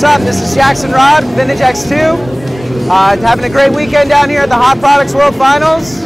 What's up? This is Jackson Rod, Vintage X2. Uh, having a great weekend down here at the Hot Products World Finals.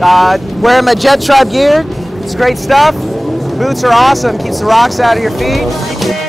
Uh, wearing my Jet Tribe gear. It's great stuff. Boots are awesome. Keeps the rocks out of your feet.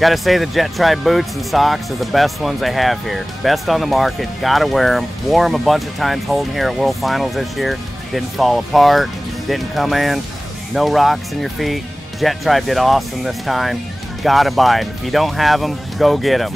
Gotta say the Jet Tribe boots and socks are the best ones I have here. Best on the market, gotta wear them. Wore them a bunch of times holding here at World Finals this year. Didn't fall apart, didn't come in, no rocks in your feet. Jet Tribe did awesome this time. Gotta buy them. If you don't have them, go get them.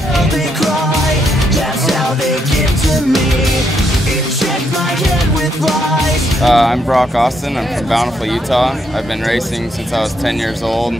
Uh, I'm Brock Austin. I'm from Bountiful, Utah. I've been racing since I was 10 years old.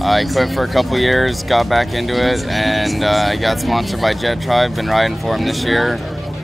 I quit for a couple years, got back into it, and uh, I got sponsored by Jet Tribe. Been riding for them this year,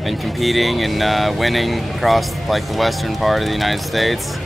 been competing and uh, winning across like the western part of the United States,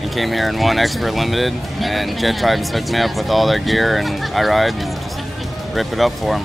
and came here and won Expert Limited. And Jet Tribe hooked me up with all their gear, and I ride and just rip it up for them.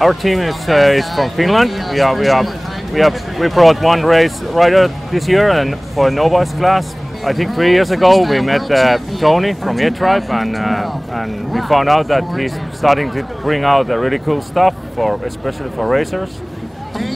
Our team is uh, is from Finland. We are we are we have we brought one race rider this year and for novice class I think three years ago we met uh, Tony from Jet Tribe and, uh, and we found out that he's starting to bring out really cool stuff for especially for racers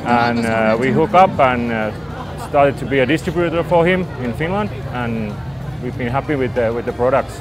and uh, we hook up and uh, started to be a distributor for him in Finland and we've been happy with the, with the products.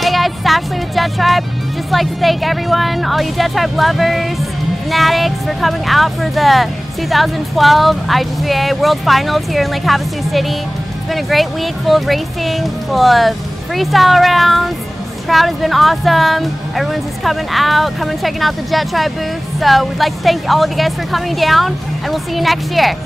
Hey guys, it's Ashley with Jet Tribe. Just like to thank everyone, all you Jet Tribe lovers, fanatics for coming out for the 2012 IJSBA World Finals here in Lake Havasu City. It's been a great week full of racing, full of freestyle rounds. The crowd has been awesome. Everyone's just coming out, coming checking out the Jet Tribe booth. So we'd like to thank all of you guys for coming down and we'll see you next year.